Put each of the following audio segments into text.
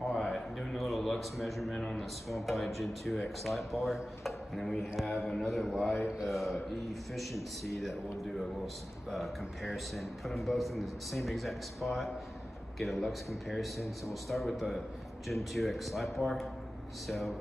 All right, doing a little lux measurement on the Swamp Gen 2X light bar. And then we have another light, uh, E-Fish-N-See that we'll do a little uh, comparison. Put them both in the same exact spot, get a lux comparison. So we'll start with the Gen 2X light bar. So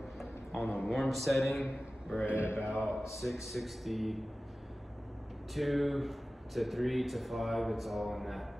on the warm setting, we're at about 662 to 3 to 5. It's all in that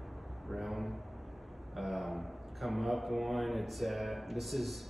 realm. Um, come up one, it's at, this is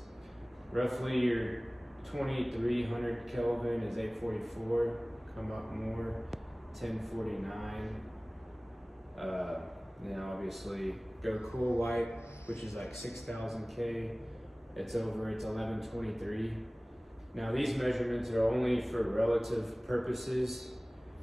roughly your 2300 Kelvin is 844. Come up more, 1049. Uh, then obviously go cool white, which is like 6000 K. It's over, it's 1123. Now these measurements are only for relative purposes.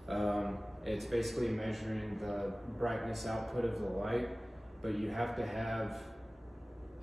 Um, it's basically measuring the brightness output of the light, but you have to have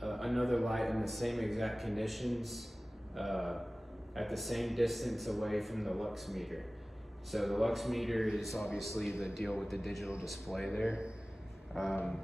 uh, another light in the same exact conditions uh, at the same distance away from the lux meter. So the lux meter is obviously the deal with the digital display there. Um,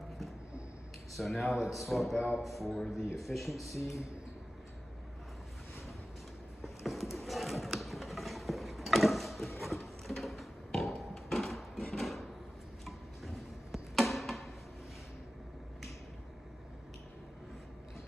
so now let's swap out for the E-Fish-N-See.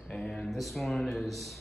And this one is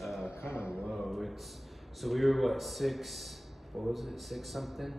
uh, kind of low. It's so we were what six? What was it? Six something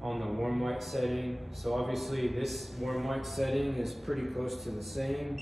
on the warm white setting. So obviously this warm white setting is pretty close to the same.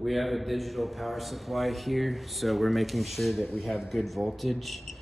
We have a digital power supply here, so we're making sure that we have good voltage.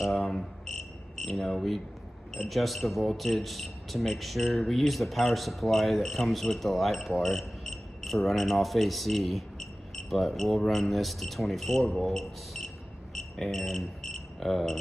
Um, you know, we adjust the voltage to make sure we use the power supply that comes with the light bar for running off AC, but we'll run this to 24 volts and uh,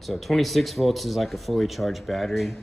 so 26 volts is like a fully charged battery.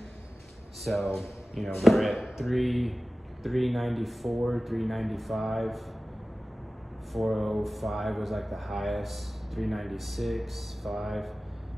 So, you know, we're at 3 394, 395. 405 was like the highest, 396, 5.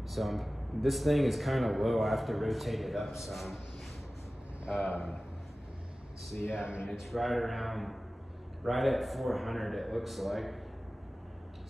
So I'm, this thing is kind of low. I have to rotate it up some. Um, so yeah, I mean, it's right around, right at 400 it looks like.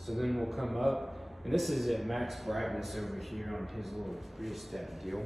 So then we'll come up, and this is at max brightness over here on his little three-step deal.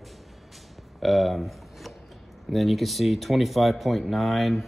Um, and then you can see 25.9.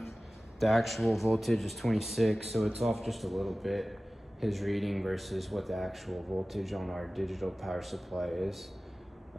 The actual voltage is 26, so it's off just a little bit. His reading versus what the actual voltage on our digital power supply is.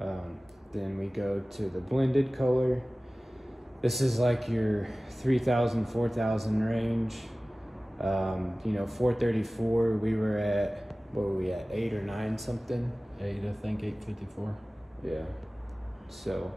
Um, then we go to the blended color. This is like your 3000, 4000 range. Um, you know, 434, we were at, what were we at, eight or nine something? Eight, I think, eight fifty-four. Yeah. So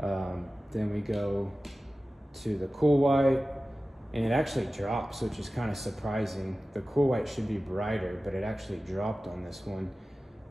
um, then we go to the cool white, and it actually drops, which is kind of surprising. The cool white should be brighter, but it actually dropped on this one.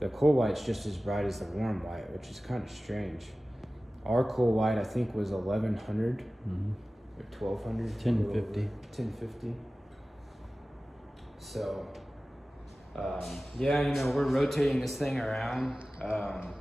The cool white's just as bright as the warm white, which is kind of strange. Our cool white, I think, was 1100 Mm-hmm. or 1200. 1050. 1050. So, um, yeah, you know, we're rotating this thing around. Um,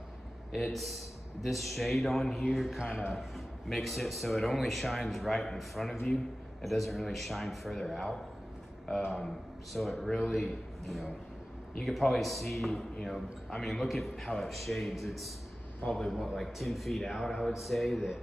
it's this shade on here kind of makes it so it only shines right in front of you. It doesn't really shine further out. Um, so it really, you know, you could probably see, you know, I mean, look at how it shades. It's probably what, like 10 feet out, I would say, that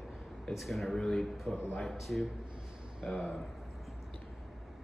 it's going to really put light to. Uh,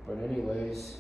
but anyways,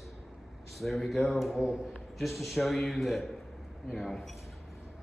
so there we go. Well, just to show you that, you know,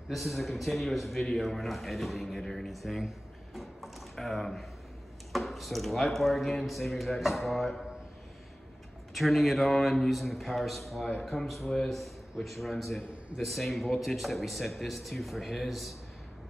this is a continuous video. We're not editing it or anything. Um, so the light bar again, same exact spot. Turning it on using the power supply it comes with, which runs at the same voltage that we set this to for his.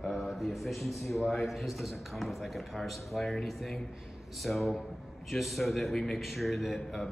Uh, the E-Fish-N-See light, his doesn't come with like a power supply or anything. So just so that we make sure that a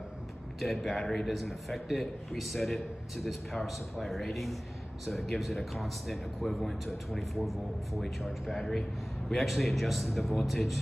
dead battery doesn't affect it, we set it to this power supply rating. So it gives it a constant equivalent to a 24 volt fully charged battery. We actually adjusted the voltage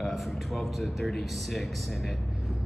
uh, from 12 to 36 and it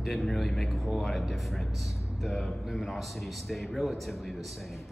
didn't really make a whole lot of difference. The luminosity stayed relatively the same.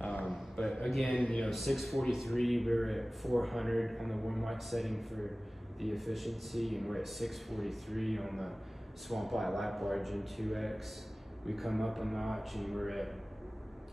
Um, but again, you know, 643, we we're at 400 on the warm light setting for the E-Fish-N-See, and we're at 643 on the Swamp Eye Light Bar Gen 2X. we come up a notch and we're at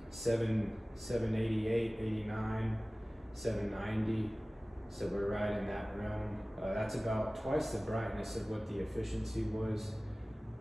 7 788 89 790 so we're right in that realm. Uh, that's about twice the brightness of what the E-Fish-N-See was.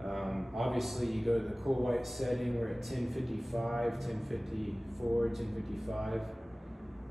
Um, obviously you go to the cool white setting we're at 1055 1054 1055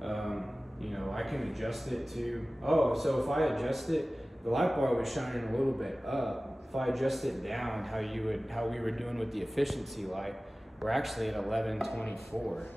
um, you know i can adjust it to oh so if i adjust it the light bar was shining a little bit up if i adjust it down how you would how we were doing with the E-Fish-N-See light we're actually at 1124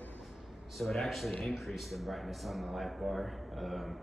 so it actually increased the brightness on the light bar um,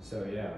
so yeah.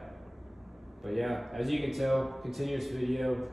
But yeah as you can tell continuous video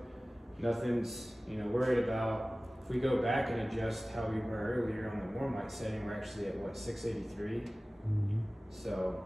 nothing's you know worried about. If we go back and adjust how we were earlier on the warm light setting we're actually at what 683 Mm-hmm. so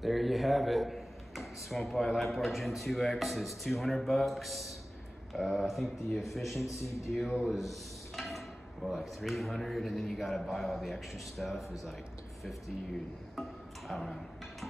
there you have it swamp eye light bar gen 2x is 200 bucks. Uh, i think the E-Fish-N-See deal is well like 300 and then you gotta buy all the extra stuff is like 50 i don't know.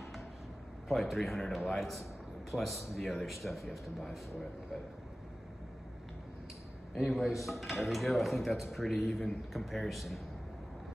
Probably 300 of lights plus the other stuff you have to buy for it but anyways there we go. I think that's a pretty even comparison